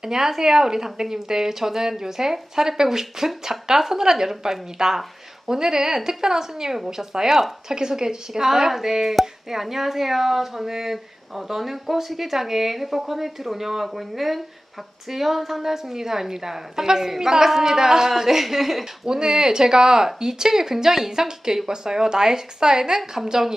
안녕하세요, 우리 당근님들. 저는 요새 살을 빼고 싶은 작가 서늘한 여름밤입니다. 오늘은 특별한 손님을 모셨어요. 자기 소개해 주시겠어요? 아, 네. 네, 안녕하세요. 저는 어, 너는 꽃 시기장의 회복 커뮤니티를 운영하고 있는 박지현 상담심리사입니다. 네, 반갑습니다. 반갑습니다. 네. 오늘 제가 이 책을 굉장히 인상 깊게 읽었어요. 나의 식사에는 감정이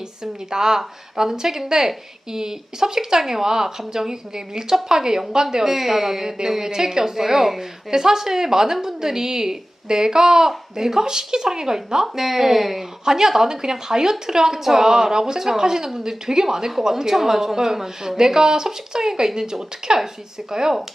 있습니다. 라는 책인데, 이 섭식장애와 감정이 굉장히 밀접하게 연관되어 있다라는 내용의 네, 책이었어요. 네, 네. 근데 사실 많은 분들이 내가, 내가 식이 장애가 있나? 네. 아니야, 나는 그냥 다이어트를 하는 그쵸, 거야. 라고 그쵸. 생각하시는 분들이 되게 많을 것 같아요. 엄청 많죠, 엄청 네. 많죠. 내가 섭식 장애가 있는지 어떻게 알 수 있을까요?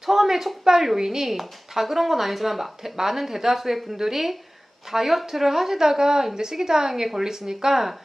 처음에 촉발 요인이 다 그런 건 아니지만 마- 대- 많은 대다수의 분들이 다이어트를 하시다가 이제 식이장애 걸리시니까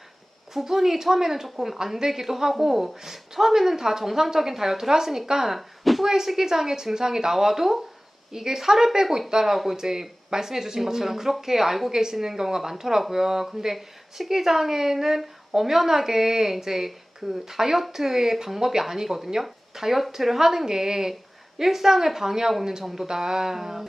구분이 처음에는 조금 안 되기도 하고 처음에는 다 정상적인 다이어트를 하시니까 후에 식이장애 증상이 나와도 이게 살을 빼고 있다라고 이제 말씀해 주신 것처럼 음. 그렇게 알고 계시는 경우가 많더라고요. 근데 식이장애는 엄연하게 이제 그 다이어트의 방법이 아니거든요. 다이어트를 하는 게 일상을 방해하고 있는 정도다. 음.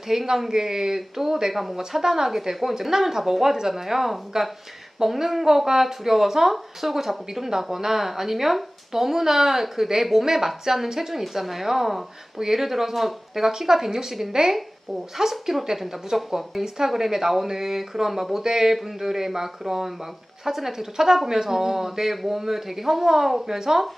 대인관계도 내가 뭔가 차단하게 되고 이제 끝나면 다 먹어야 되잖아요. 그러니까 먹는 거가 두려워서 약속을 자꾸 미룬다거나 아니면 너무나 그 내 몸에 맞지 않는 체중이 있잖아요. 뭐 예를 들어서 내가 키가 160인데 뭐 40kg 대 된다 무조건 인스타그램에 나오는 그런 막 모델분들의 막 그런 막 사진을 계속 찾아보면서 음. 내 몸을 되게 혐오하면서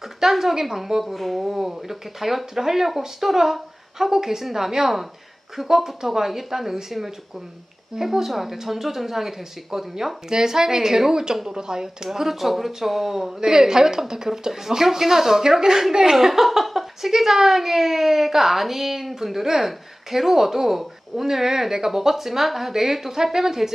극단적인 방법으로 이렇게 다이어트를 하려고 시도를 하- 하고 계신다면 그것부터가 일단 의심을 조금 해보셔야 돼요. 전조 증상이 될 수 있거든요. 내 삶이 네. 괴로울 정도로 다이어트를 하는 그렇죠, 거. 그렇죠. 근데 다이어트하면 다 괴롭잖아요. 괴롭긴 하죠. 괴롭긴 한데 식이장애가 아닌 분들은 괴로워도 오늘 내가 먹었지만 아, 내일 또 살 빼면 되지.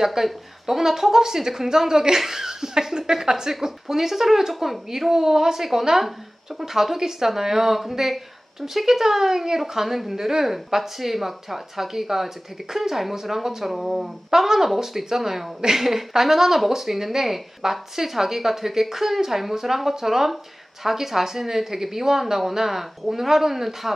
약간 너무나 턱없이 이제 긍정적인 마인드를 가지고 본인 스스로를 조금 위로하시거나 조금 다독이시잖아요. 근데 좀 식이장애로 가는 분들은 마치 막 자, 자기가 이제 되게 큰 잘못을 한 것처럼 빵 하나 먹을 수도 있잖아요. 네. 라면 하나 먹을 수도 있는데 마치 자기가 되게 큰 잘못을 한 것처럼 자기 자신을 되게 미워한다거나 오늘 하루는 다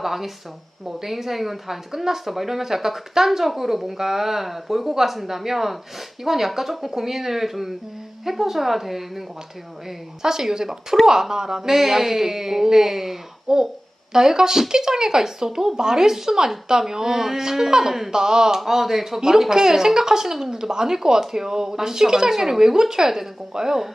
망했어. 뭐 내 인생은 다 이제 끝났어. 막 이러면서 약간 극단적으로 뭔가 몰고 가신다면 이건 약간 조금 고민을 좀 음. 해보셔야 되는 것 같아요. 예. 사실 요새 막 프로 아나라는 이야기도 있고, 네. 어, 내가 식이장애가 있어도 말할 음. 수만 있다면 음. 상관없다. 아, 네. 저 많이 이렇게 봤어요. 생각하시는 분들도 많을 것 같아요. 많죠, 식이장애를 많죠. 왜 고쳐야 되는 건가요?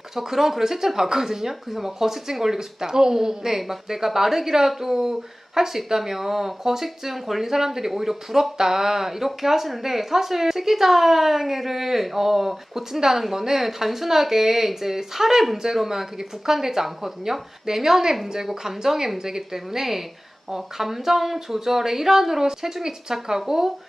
저 그런 글을 실제로 봤거든요. 그래서 막 거식증 걸리고 싶다. 어, 어. 네, 막 내가 마르기라도 할 수 있다면 거식증 걸린 사람들이 오히려 부럽다 이렇게 하시는데 사실 식이장애를 어, 고친다는 거는 단순하게 이제 살의 문제로만 그게 국한되지 않거든요. 내면의 문제고 감정의 문제이기 때문에 어, 감정 조절의 일환으로 체중에 집착하고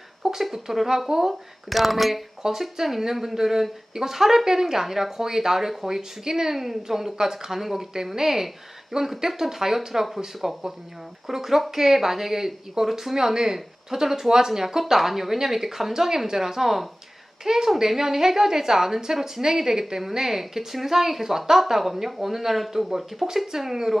폭식 구토를 하고 그 다음에 거식증 있는 분들은 이건 살을 빼는 게 아니라 거의 나를 거의 죽이는 정도까지 가는 거기 때문에 이건 그때부터는 다이어트라고 볼 수가 없거든요. 그리고 그렇게 만약에 이거를 두면은 저절로 좋아지냐? 그것도 아니에요. 왜냐면 이게 감정의 문제라서 계속 내면이 해결되지 않은 채로 진행이 되기 때문에 이렇게 증상이 계속 왔다 갔다 하거든요. 어느 날은 또 뭐 이렇게 폭식증으로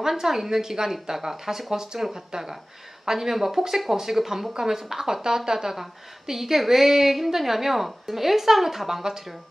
한창 있는 기간이 있다가 다시 거식증으로 갔다가 아니면 뭐 폭식 거식을 반복하면서 막 왔다 갔다 하다가 근데 이게 왜 힘드냐면 일상을 다 망가뜨려요.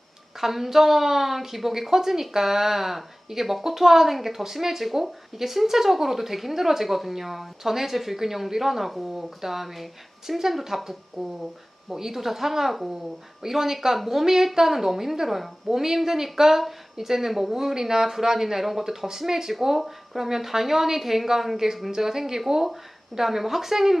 감정 기복이 커지니까 이게 먹고 토하는 게 더 심해지고 이게 신체적으로도 되게 힘들어지거든요. 전해질 불균형도 일어나고 그 다음에 침샘도 다 붓고 뭐 이도 다 상하고 뭐 이러니까 몸이 일단은 너무 힘들어요. 몸이 힘드니까 이제는 뭐 우울이나 불안이나 이런 것도 더 심해지고 그러면 당연히 대인관계에서 문제가 생기고 그다음에 뭐 학생인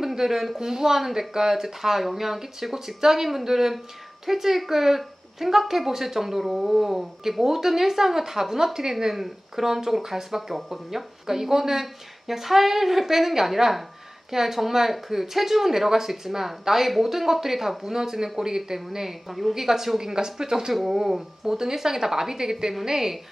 분들은 공부하는 데까지 다 영향을 끼치고 직장인 분들은 퇴직을 생각해 보실 정도로 이게 모든 일상을 다 무너뜨리는 그런 쪽으로 갈 수밖에 없거든요. 그러니까 음. 이거는 그냥 살을 빼는 게 아니라 그냥 정말 그 체중은 내려갈 수 있지만 나의 모든 것들이 다 무너지는 꼴이기 때문에 여기가 지옥인가 싶을 정도로 모든 일상이 다 마비되기 때문에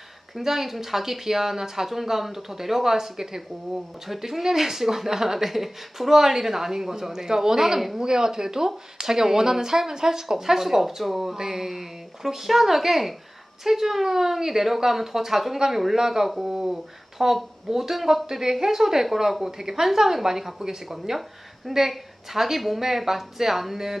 굉장히 좀 자기 비하나 자존감도 더 내려가시게 되고 절대 흉내내시거나 네, 부러워할 일은 아닌 거죠. 네. 그러니까 원하는 네. 몸무게가 돼도 자기가 네. 원하는 삶은 살 수가 없는 살 수가 거네요. 없죠. 아. 네. 그리고 희한하게 체중이 내려가면 더 자존감이 올라가고 더 모든 것들이 해소될 거라고 되게 환상을 많이 갖고 계시거든요. 근데 자기 몸에 맞지 않는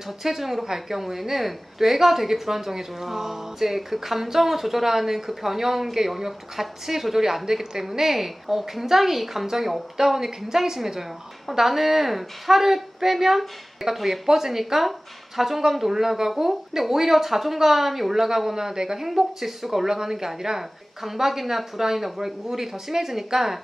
저체중으로 갈 경우에는 뇌가 되게 불안정해져요. 아. 이제 그 감정을 조절하는 그 변형의 영역도 같이 조절이 안 되기 때문에 어, 굉장히 이 감정의 업다운이 굉장히 심해져요. 어, 나는 살을 빼면 내가 더 예뻐지니까 자존감도 올라가고 근데 오히려 자존감이 올라가거나 내가 행복 지수가 올라가는 게 아니라 강박이나 불안이나 우울- 우울이 더 심해지니까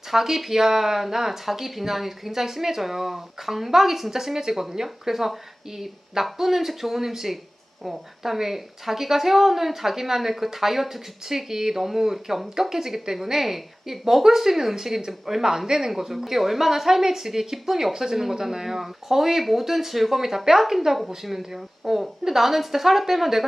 자기 비하나 자기 비난이 굉장히 심해져요. 강박이 진짜 심해지거든요. 그래서 이 나쁜 음식, 좋은 음식, 어, 그다음에 자기가 세워놓은 자기만의 그 다이어트 규칙이 너무 이렇게 엄격해지기 때문에 이 먹을 수 있는 음식이 이제 얼마 안 되는 거죠. 그게 얼마나 삶의 질이 기쁨이 없어지는 음, 거잖아요. 거의 모든 즐거움이 다 빼앗긴다고 보시면 돼요. 어, 근데 나는 진짜 살을 빼면 내가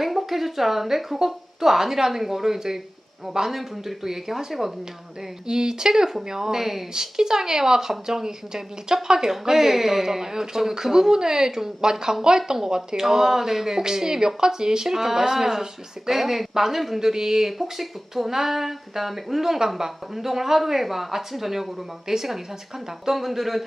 행복해질 줄 알았는데 그것도 아니라는 거를 이제 어, 많은 분들이 또 얘기하시거든요. 네. 이 책을 보면 네. 식이장애와 감정이 굉장히 밀접하게 연관되어 네. 있다잖아요. 저는 그 그쵸. 부분을 좀 많이 간과했던 것 같아요. 아. 혹시 몇 가지 예시를 좀 아, 말씀해 주실 수 있을까요? 네네. 많은 분들이 폭식 구토나 그다음에 운동 강박. 운동을 하루에 막 아침 저녁으로 막 4시간 이상씩 한다. 어떤 분들은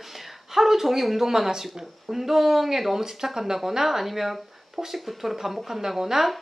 하루 종일 운동만 하시고 운동에 너무 집착한다거나 아니면 폭식 구토를 반복한다거나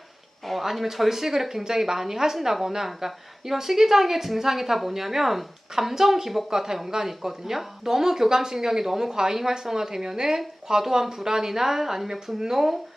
어, 아니면 절식을 굉장히 많이 하신다거나 그러니까 이런 식이장애 증상이 다 뭐냐면 감정 기복과 다 연관이 있거든요. 아. 너무 교감신경이 너무 과잉 활성화되면은 과도한 불안이나 아니면 분노,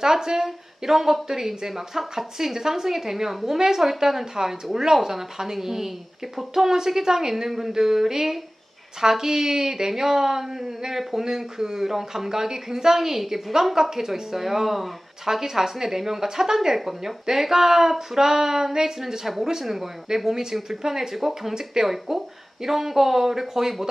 짜증 이런 것들이 이제 막 상- 같이 이제 상승이 되면 몸에서 일단은 다 이제 올라오잖아 반응이. 이게 보통은 식이장애 있는 분들이 자기 내면을 보는 그런 감각이 굉장히 이게 무감각해져 있어요. 자기 자신의 내면과 차단되어 있거든요. 내가 불안해지는지 잘 모르시는 거예요. 내 몸이 지금 불편해지고 경직되어 있고 이런 거를 거의 못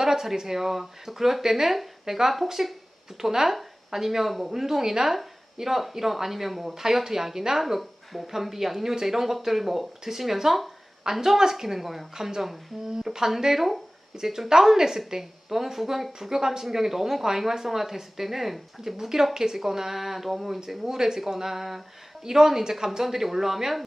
알아차리세요. 그래서 그럴 때는 내가 폭식부터나 아니면 뭐 운동이나 이런 이런 아니면 뭐 다이어트 약이나 뭐, 뭐 변비약, 이뇨제 이런 것들을 뭐 드시면서 안정화시키는 거예요. 감정을. 음, 반대로 이제 좀 다운됐을 때 너무 부교, 부교감 신경이 너무 과잉 활성화 됐을 때는 이제 무기력해지거나 너무 이제 우울해지거나 이런 이제 감정들이 올라오면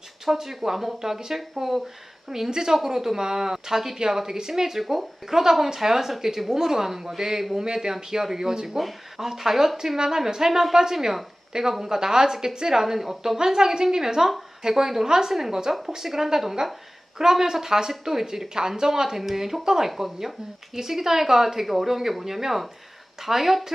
축 처지고 아무것도 하기 싫고 그럼 인지적으로도 막 자기 비하가 되게 심해지고 그러다 보면 자연스럽게 이제 몸으로 가는 거야. 내 몸에 대한 비하로 이어지고 음. 아 다이어트만 하면 살만 빠지면 내가 뭔가 나아지겠지라는 어떤 환상이 생기면서 대거 행동을 하시는 거죠. 폭식을 한다던가 그러면서 다시 또 이제 이렇게 안정화되는 효과가 있거든요. 음. 이게 식이장애가 되게 어려운 게 뭐냐면 다이어트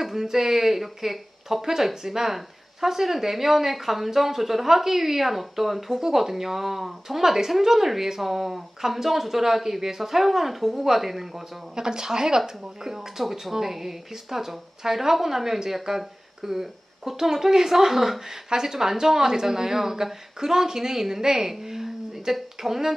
문제에 이렇게 덮여져 있지만 사실은 내면의 감정 조절을 하기 위한 어떤 도구거든요. 정말 내 생존을 위해서 감정을 조절하기 위해서 사용하는 도구가 되는 거죠. 약간 자해 같은 거네요. 그, 그쵸, 그쵸. 어. 네, 예, 비슷하죠. 자해를 하고 나면 이제 약간 그 고통을 통해서 음. 다시 좀 안정화가 되잖아요. 음, 음, 음. 그러니까 그런 기능이 있는데 음. 이제 겪는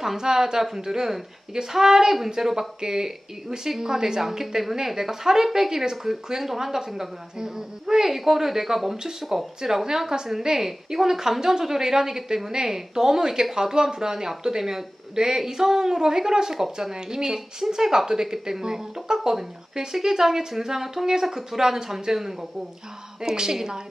당사자분들은 이게 살의 문제로밖에 이 의식화되지 음. 않기 때문에 내가 살을 빼기 위해서 그, 그 행동을 한다고 생각을 하세요. 음, 음, 왜 이거를 내가 멈출 수가 없지라고 생각하시는데 이거는 감정 조절의 일환이기 때문에 너무 이렇게 과도한 불안이 압도되면 뇌 이성으로 해결할 수가 없잖아요. 이미 그쵸. 신체가 압도됐기 때문에 어. 똑같거든요. 그 식이장애 증상을 통해서 그 불안을 잠재우는 거고 아, 네. 폭식이나 이런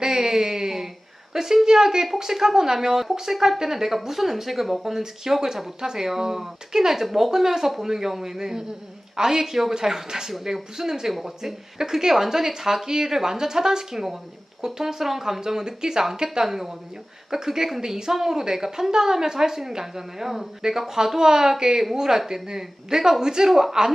네. 그 신기하게 폭식하고 나면 폭식할 때는 내가 무슨 음식을 먹었는지 기억을 잘 못하세요. 특히나 이제 먹으면서 보는 경우에는 거. 음, 음, 음. 아예 기억을 잘 못하시고 내가 무슨 음식을 먹었지? 음. 그러니까 그게 완전히 자기를 완전 차단시킨 거거든요. 고통스러운 감정을 느끼지 않겠다는 거거든요. 그러니까 그게 근데 이성으로 내가 판단하면서 할 수 있는 게 아니잖아요. 음. 내가 과도하게 우울할 때는 내가 의지로 안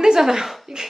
내잖아요. 이게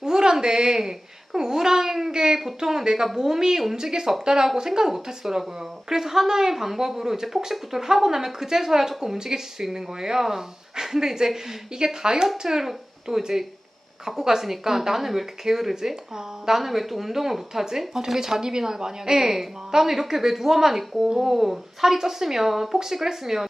우울한데 그럼 우울한 게 보통은 내가 몸이 움직일 수 없다라고 생각을 못 하시더라고요. 그래서 하나의 방법으로 이제 폭식부터를 하고 나면 그제서야 조금 움직이실 수 있는 거예요. 근데 이제 음. 이게 다이어트로 또 이제 갖고 가시니까 음. 나는 왜 이렇게 게으르지? 아. 나는 왜 또 운동을 못 하지? 아, 되게 자기 비난을 많이 하게 네, 되는구나. 나는 이렇게 왜 누워만 있고 음. 살이 쪘으면 폭식을 했으면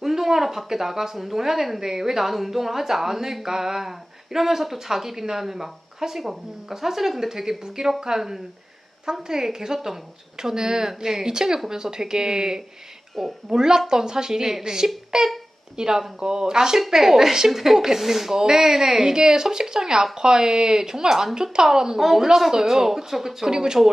운동하러 밖에 나가서 운동을 해야 되는데 왜 나는 운동을 하지 않을까 이러면서 또 자기 비난을 막 하시거든요. 음. 그러니까 사실은 근데 되게 무기력한 상태에 계셨던 거죠. 저는 음, 네. 이 책을 보면서 되게 어, 몰랐던 사실이 네, 네. 10뱃 이라는 거 아, 씹고, 10뱃. 네. 씹고 뱉는 거 네네. 이게 섭식장애 악화에 정말 안 좋다라는 걸 어, 몰랐어요. 그쵸, 그쵸, 그쵸. 그리고 저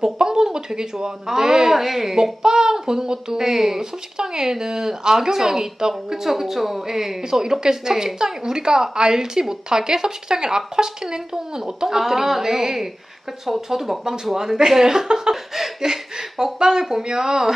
먹방 보는 거 되게 좋아하는데 아, 예. 먹방 보는 것도 네. 섭식장애에는 악영향이 있다고. 그쵸, 그쵸. 예. 그래서 이렇게 네. 섭식장애 우리가 알지 못하게 섭식장애를 악화시키는 행동은 어떤 것들이 아, 있나요? 네. 그러니까 저, 저도 먹방 좋아하는데 네. 먹방을 보면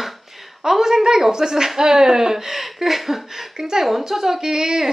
아무 생각이 없어지잖아요. 네. 굉장히 원초적인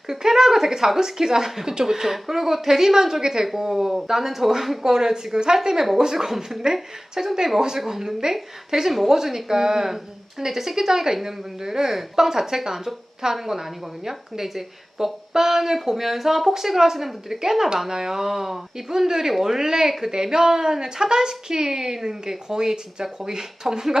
그 쾌락을 되게 자극시키잖아요. 그쵸, 그쵸. 그리고 대리만족이 되고 나는 저거를 지금 살 때문에 먹을 수가 없는데 체중 때문에 먹을 수가 없는데 대신 먹어주니까 음, 음, 근데 이제 식기장애가 있는 분들은 먹방 자체가 안 좋 다는 건 아니거든요. 근데 이제 먹방을 보면서 폭식을 하시는 분들이 꽤나 많아요. 이분들이 원래 그 내면을 차단시키는 게 거의 진짜 거의 전문가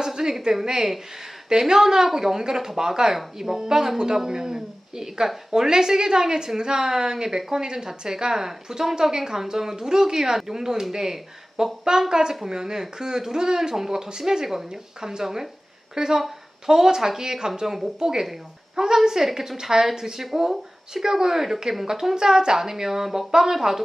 수준이기 때문에 내면하고 연결을 더 막아요. 이 먹방을 음. 보다 보면은. 이, 그러니까 원래 식이장애 증상의 메커니즘 자체가 부정적인 감정을 누르기 위한 용도인데 먹방까지 보면은 그 누르는 정도가 더 심해지거든요. 감정을. 그래서 더 자기의 감정을 못 보게 돼요. 평상시에 이렇게 좀 잘 드시고 식욕을 이렇게 뭔가 통제하지 않으면 먹방을 봐도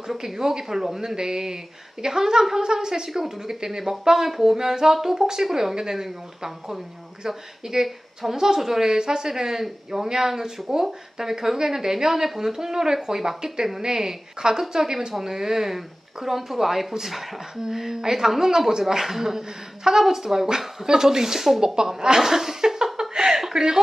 그렇게 유혹이 별로 없는데 이게 항상 평상시에 식욕을 누르기 때문에 먹방을 보면서 또 폭식으로 연결되는 경우도 많거든요. 그래서 이게 정서 조절에 사실은 영향을 주고 그다음에 결국에는 내면을 보는 통로를 거의 막기 때문에 가급적이면 저는 그런 프로 아예 보지 마라. 음. 아예 당분간 보지 마라. 음. 찾아보지도 말고. 그래서 저도 이집 보고 먹방 안 봐요. 그리고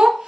어,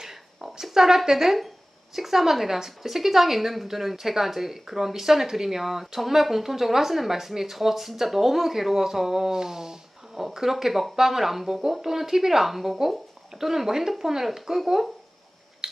식사를 할 때는 식사만 해라. 식- 식기장에 있는 분들은 제가 이제 그런 미션을 드리면 정말 공통적으로 하시는 말씀이 저 진짜 너무 괴로워서 어, 그렇게 먹방을 안 보고 또는 TV를 안 보고 또는 뭐 핸드폰을 끄고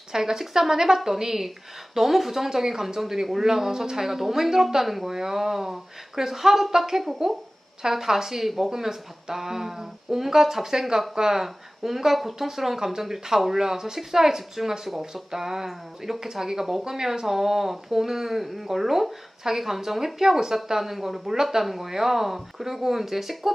자기가 식사만 해봤더니 너무 부정적인 감정들이 올라와서 음. 자기가 너무 힘들었다는 거예요. 그래서 하루 딱 해보고 자기가 다시 먹으면서 봤다. 음. 온갖 잡생각과 온갖 고통스러운 감정들이 다 올라와서 식사에 집중할 수가 없었다. 이렇게 자기가 먹으면서 보는 걸로 자기 감정을 회피하고 있었다는 거를 몰랐다는 거예요. 그리고 이제 씻고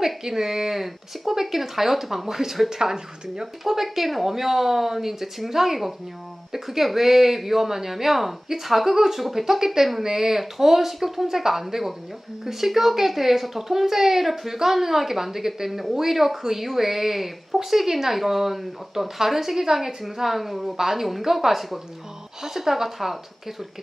뱉기는 씻고 뱉기는 다이어트 방법이 절대 아니거든요. 씻고 뱉기는 엄연히 이제 증상이거든요. 근데 그게 왜 위험하냐면 이게 자극을 주고 뱉었기 때문에 더 식욕 통제가 안 되거든요. 그 음. 식욕에 대해서 더 통제 를 불가능하게 만들기 때문에 오히려 그 이후에 폭식이나 이런 어떤 다른 식이장애 증상으로 많이 옮겨가시거든요. 아. 하시다가 다 계속 이렇게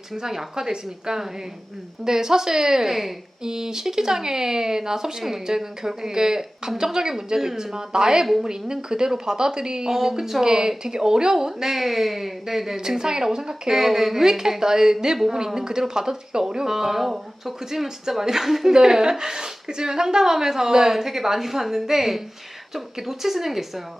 증상이 악화되시니까. 음. 예, 음. 근데 사실 네. 이 식이장애나 섭식 네. 문제는 결국에 네. 감정적인 문제도 음. 있지만 네. 나의 몸을 있는 그대로 받아들이는 어. 게 되게 어려운 네, 네, 네, 네. 증상이라고 생각해요. 네, 네, 네, 왜 이렇게 네. 나의 내 몸을 어. 있는 그대로 받아들이기가 어려울까요? 저그 질문 진짜 많이 봤는데 네. 그 질문 상담하면서 네. 되게 많이 봤는데 음. 좀 이렇게 놓치시는 게 있어요.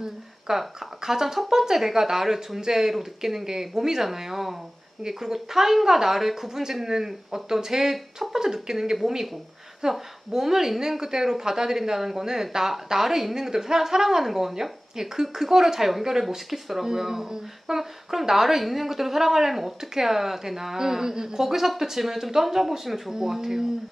음. 그러니까 가, 가장 첫 번째 내가 나를 존재로 느끼는 게 몸이잖아요. 이게 그리고 타인과 나를 구분짓는 어떤 제일 첫 번째 느끼는 게 몸이고. 그래서 몸을 있는 그대로 받아들인다는 거는 나 나를 있는 그대로 사, 사랑하는 거거든요. 예, 그 그거를 잘 연결을 못 시키시더라고요. 음, 음, 그럼 나를 있는 그대로 사랑하려면 어떻게 해야 되나? 음, 음, 음, 음. 거기서부터 질문을 좀 던져 보시면 좋을 것 같아요. 음.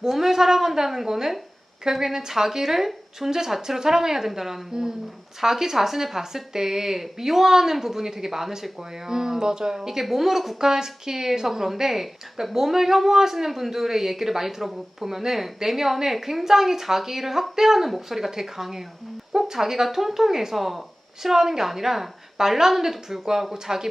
몸을 사랑한다는 거는 결국에는 자기를 존재 자체로 사랑해야 된다라는 거거든요. 음. 자기 자신을 봤을 때 미워하는 부분이 되게 많으실 거예요. 음, 맞아요. 이게 몸으로 국한시켜서 음. 그런데 그러니까 몸을 혐오하시는 분들의 얘기를 많이 들어보면은 내면에 굉장히 자기를 학대하는 목소리가 되게 강해요. 음. 꼭 자기가 통통해서 싫어하는 게 아니라 말랐는데도 불구하고 자기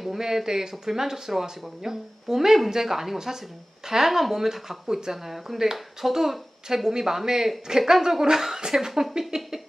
몸에 대해서 불만족스러워 하시거든요. 음. 몸의 문제가 아닌 거 사실은 다양한 몸을 다 갖고 있잖아요. 근데 저도 제 몸이 마음에 객관적으로 제 몸이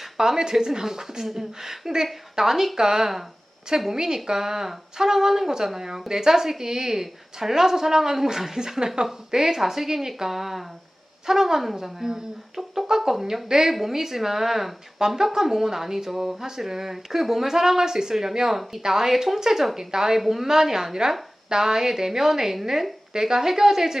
마음에 들진 않거든요. 음, 음. 근데 나니까 제 몸이니까 사랑하는 거잖아요. 내 자식이 잘나서 사랑하는 건 아니잖아요. 내 자식이니까 사랑하는 거잖아요. 음, 똑, 똑같거든요. 내 몸이지만 완벽한 몸은 아니죠, 사실은. 그 몸을 사랑할 수 있으려면 이 나의 총체적인, 나의 몸만이 아니라 나의 내면에 있는 내가 해결되지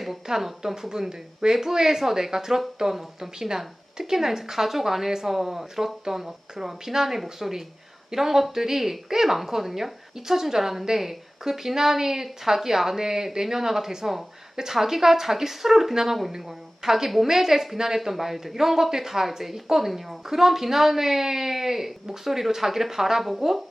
못한 어떤 부분들, 외부에서 내가 들었던 어떤 비난, 특히나 이제 가족 안에서 들었던 어- 그런 비난의 목소리, 이런 것들이 꽤 많거든요. 잊혀진 줄 알았는데 그 비난이 자기 안에 내면화가 돼서 자기가 자기 스스로를 비난하고 있는 거예요. 자기 몸에 대해서 비난했던 말들 이런 것들이 다 이제 있거든요. 그런 비난의 목소리로 자기를 바라보고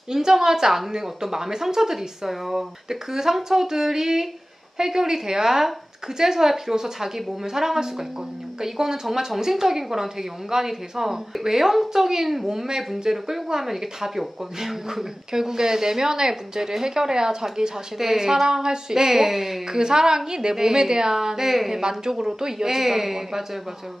인정하지 않는 어떤 마음의 상처들이 있어요. 근데 그 상처들이 해결이 돼야 그제서야 비로소 자기 몸을 사랑할 수가 음. 있거든요. 그러니까 이거는 정말 정신적인 거랑 되게 연관이 돼서 음. 외형적인 몸의 문제를 끌고 가면 이게 답이 없거든요. 음, 결국에 내면의 문제를 해결해야 자기 자신을 네. 사랑할 수 있고 네. 그 사랑이 내 네. 몸에 대한 네. 만족으로도 이어진다는 네, 거예요. 맞아요, 맞아요.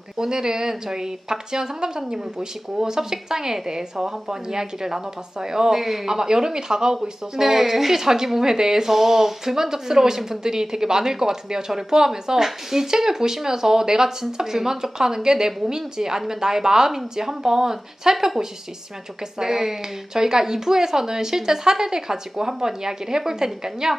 네. 오늘은 저희 박지연 상담사님을 음. 모시고 섭식장애에 대해서 한번 음. 이야기를 나눠봤어요. 네. 아마 여름이 다가오고 있어서 네. 특히 자기 몸에 대해서 불만족스러우신 음. 분들이 되게 많을 것 같은데요. 저를 포함해서 이 책을 보시면서 내가 진짜 네. 불만족하는 게 내 몸인지 아니면 나의 마음인지 한번 살펴보실 수 있으면 좋겠어요. 네. 저희가 2부에서는 실제 음. 사례를 가지고 한번 이야기를 해볼 음. 테니까요.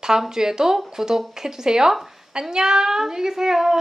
다음 주에도 구독해주세요. 안녕! 안녕히 계세요.